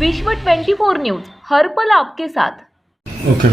विश्व 24 न्यूज हर्पल आपके साथ. ओके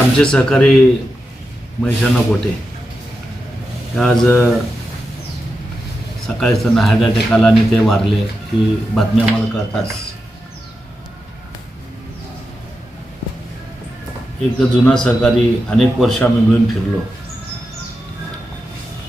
आमचे सहकारी महेशांना कोटे आज सकाळीच त्यांना हार्ट अटॅक आला आणि ते वारले ही बातमी आम्हाला कळताच. एक जुना सहकारी अनेक वर्ष आम्ही मिळून फिरलो.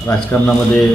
राजकारणामध्ये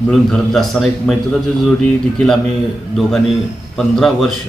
मिळून फिरत असताना एक मैत्रीची जोडी देखील आम्ही दोघांनी पंधरा वर्ष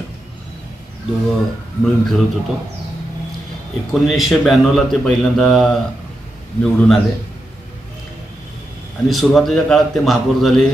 दोघं मिळून फिरत होतो. एकोणीसशे ब्याण्णवला ते पहिल्यांदा निवडून आले. आणि सुरुवातीच्या काळात ते महापौर झाले.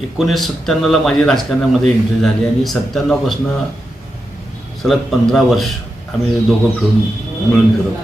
एकोणीस सत्त्याण्णवला माझी राजकारणामध्ये एंट्री झाली आणि सत्त्याण्णवपासून सलग पंधरा वर्ष आम्ही दोघं फिरून मिळून फिरत होतो.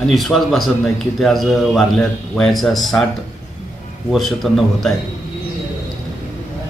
आणि विश्वास बसत नाही की ते आज वारल्यात वयाच्या साठ वर्ष त्यांना होत आहेत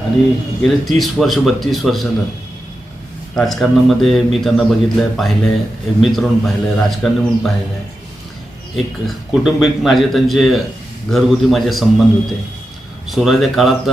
आणि गेले तीस वर्ष बत्तीस वर्ष राजकारणामध्ये मी त्यांना बघितलं आहे पाहिलं आहे एक मित्र म्हणून पाहिलं आहे राजकारणी म्हणून पाहिलं आहे एक कुटुंबिक माझे त्यांचे घरगुती माझे संबंध होते. सुरुवातीच्या काळात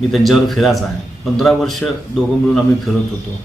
मी त्यांच्यावर फिरायचा आहे. पंधरा वर्ष दोघं मिळून आम्ही फिरत होतो.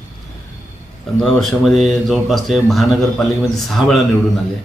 पंधरा वर्षामध्ये जवळपास ते महानगरपालिकेमध्ये सहा वेळा निवडून आले.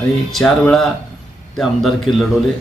आणि चार वेळा ते आमदारकी लढवले.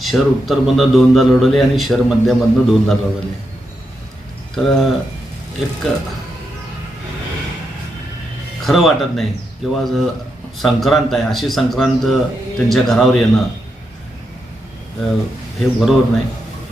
शहर उत्तरमधनं दोनदा लढवले आणि शहर मध्यामधनं दोनदा लढवले. तर एक खरं वाटत नाही किंवा संक्रांत आहे अशी संक्रांत त्यांच्या घरावर येणं हे बरोबर नाही.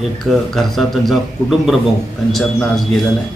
एक घरचा त्यांचा कुटुंबप्रमुख त्यांच्यातनं आज गेलेला आहे.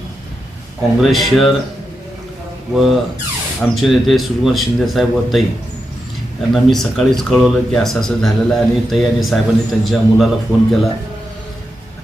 काँग्रेस शहर व आमचे नेते सुकुमार शिंदेसाहेब व तई त्यांना मी सकाळीच कळवलं की असं असं झालेलं आहे. आणि तई आणि साहेबांनी त्यांच्या मुलाला फोन केला.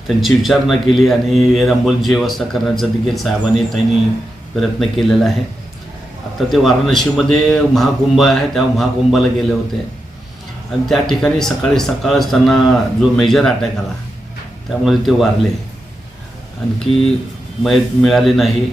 त्यांची विचारणा केली आणि एअर व्यवस्था करण्याचा देखील साहेबांनी त्यांनी प्रयत्न केलेला आहे. आता ते वाराणसीमध्ये महाकुंभ आहे त्या महाकुंभाला गेले होते. आणि त्या ठिकाणी सकाळी सकाळच त्यांना जो मेजर अटॅक आला त्यामुळे ते वारले. आणखी मयत मिळाली नाही.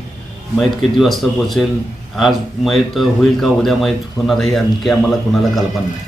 मयत किती वाजता पोचेल आज मयत होईल का उद्या मयत होणार हे आणखी आम्हाला कुणाला कल्पना नाही.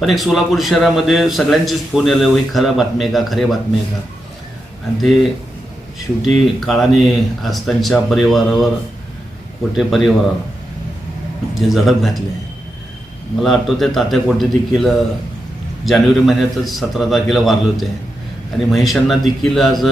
पण एक सोलापूर शहरामध्ये सगळ्यांचीच फोन आले होई खऱ्या बातमी आहे का खऱ्या बातमी आहे का? आणि ते शेवटी काळाने आज त्यांच्या परिवारावर कोटे परिवारावर जे झडप घातले आहे. मला आठवते तात्या कोटे देखील जानेवारी महिन्यातच सतरा तारखेला वारले होते. आणि महेशांना देखील आज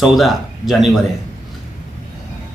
चौदा जानेवारी आहे.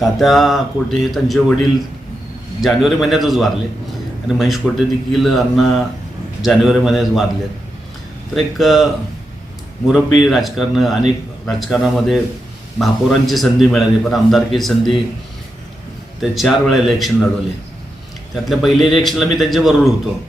तात्या कोटे हे त्यांचे वडील जानेवारी महिन्यातच वारले. आणि महेश कोटे देखील अण्णा जानेवारी महिन्यात वारले. तर एक मुरब्बी राजकारण अनेक राजकारणामध्ये महापौरांची संधी मिळाली पण आमदारकी संधी ते चार वेळा इलेक्शन लढवले. त्यातल्या पहिल्या इलेक्शनला मी त्यांच्याबरोबर होतो.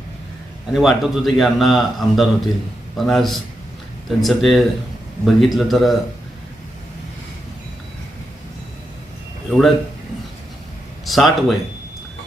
आणि वाटत होते की अण्णा आमदार होतील. पण आज त्यांचं ते बघितलं तर एवढं साठ वय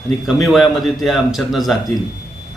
आणि कमी वयामध्ये ते आमच्यातनं जातील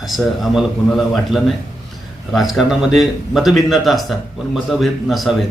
असं आम्हाला कोणाला वाटलं नाही. राजकारणामध्ये मतभिन्नता असतात पण मतभेद नसावेत.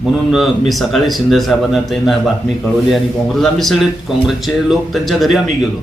म्हणून मी सकाळी शिंदे साहेबांना त्यांना बातमी कळवली आणि काँग्रेस आम्ही सगळे काँग्रेसचे लोक त्यांच्या घरी आम्ही गेलो.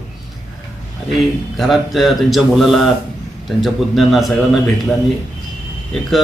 आणि घरात त्या- त्यांच्या मुलाला त्यांच्या पुतण्यांना सगळ्यांना भेटलं आणि एक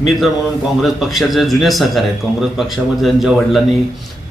मित्र म्हणून काँग्रेस पक्षाचे जुने सहकार आहेत. काँग्रेस पक्षामध्ये त्यांच्या वडिलांनी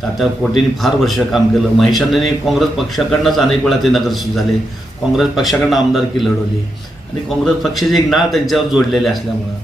तात्या कोटेंनी फार वर्ष काम केलं. महेशांनी काँग्रेस पक्षाकडनंच अनेक वेळा ते नगरसेवक झाले. काँग्रेस पक्षाकडनं आमदारकी लढवली. आणि काँग्रेस पक्षाची एक नाळ त्यांच्यावर जोडलेले असल्यामुळं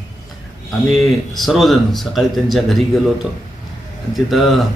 आम्ही सर्वजण सकाळी त्यांच्या घरी गेलो होतो. आणि तिथं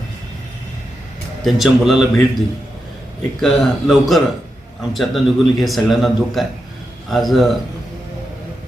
त्यांच्या मुलाला भेट दिली. एक लवकर आमच्यातनं निघून हे सगळ्यांना दुःख आहे. आज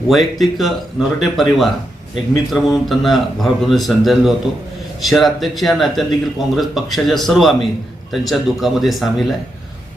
वैयक्तिक नरोटे परिवार एक मित्र म्हणून त्यांना भावपूर्ण संदेश होतो. शहराध्यक्ष या नात्याने देखील काँग्रेस पक्षाच्या सर्व आम्ही त्यांच्या दुःखामध्ये सामील आहे.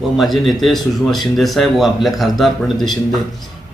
व माझे नेते सुषमा शिंदेसाहेब व आपल्या खासदार प्रणिती शिंदे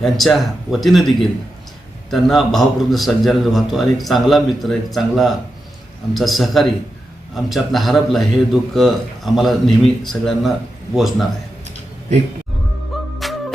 यांच्या वतीने देखील त्यांना भावपूर्ण संचालन वाहतो. आणि एक चांगला मित्र एक चांगला आमचा सहकारी आमच्यातनं हरपला हे दुःख आम्हाला नेहमी सगळ्यांना बोचणार आहे. एक